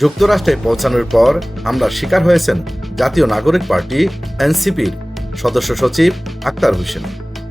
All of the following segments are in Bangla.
যুক্তরাষ্ট্রে পৌঁছানোর পর হামলার শিকার হয়েছেন জাতীয় নাগরিক পার্টি এনসিপির সদস্য সচিব আক্তার হোসেন।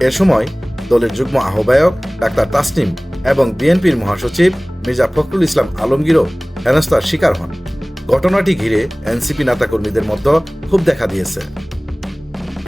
এ সময় দলের যুগ্ম আহ্বায়ক ডাক্তার তাসনিম এবং বিএনপির মহাসচিব মির্জা ফখরুল ইসলাম আলমগীরও হেনস্থার শিকার হন। ঘটনাটি ঘিরে এনসিপি নেতাকর্মীদের মধ্যে খুব দেখা দিয়েছে।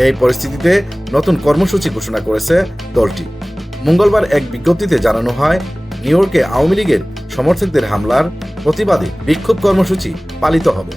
এই পরিস্থিতিতে নতুন কর্মসূচি ঘোষণা করেছে দলটি। মঙ্গলবার এক বিজ্ঞপ্তিতে জানানো হয়, নিউ ইয়র্কে আওয়ামী লীগের সমর্থকদের হামলার প্রতিবাদে বিক্ষোভ কর্মসূচি পালিত হবে।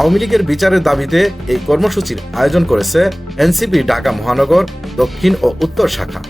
আওয়ামী লীগের বিচারের দাবিতে এই কর্মসূচির আয়োজন করেছে এনসিপি ঢাকা মহানগর, দক্ষিণ ও উত্তর শাখা।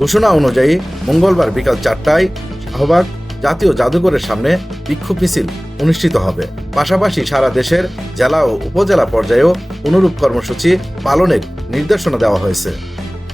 ঘোষণা অনুযায়ী মঙ্গলবার বিকাল চারটায় শাহবাগ জাতীয় জাদুঘরের সামনে বিক্ষোভ মিছিল অনুষ্ঠিত হবে। পাশাপাশি সারা দেশের জেলা ও উপজেলা পর্যায়েও অনুরূপ কর্মসূচি পালনের নির্দেশনা দেওয়া হয়েছে।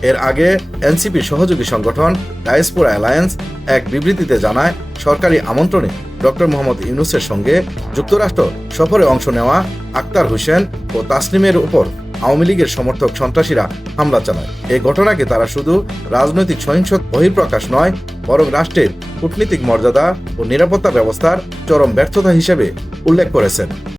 এর আগে এনসিপি সহযোগী সংগঠন ডায়াসপোরা অ্যালায়েন্স এক বিবৃতিতে জানায়, সরকারি আমন্ত্রণে ডক্টর মোহাম্মদ ইউনুসের সঙ্গে যুক্তরাষ্ট্র সফরে অংশ নেওয়া আক্তার হোসেন ও তাসনিমের উপর আওয়ামী লীগের সমর্থক সন্ত্রাসীরা হামলা চালায়। এই ঘটনাকে তারা শুধু রাজনৈতিক সহিংস বহিঃপ্রকাশ নয়, বরং রাষ্ট্রের কূটনীতিক মর্যাদা ও নিরাপত্তা ব্যবস্থার চরম ব্যর্থতা হিসেবে উল্লেখ করেছেন।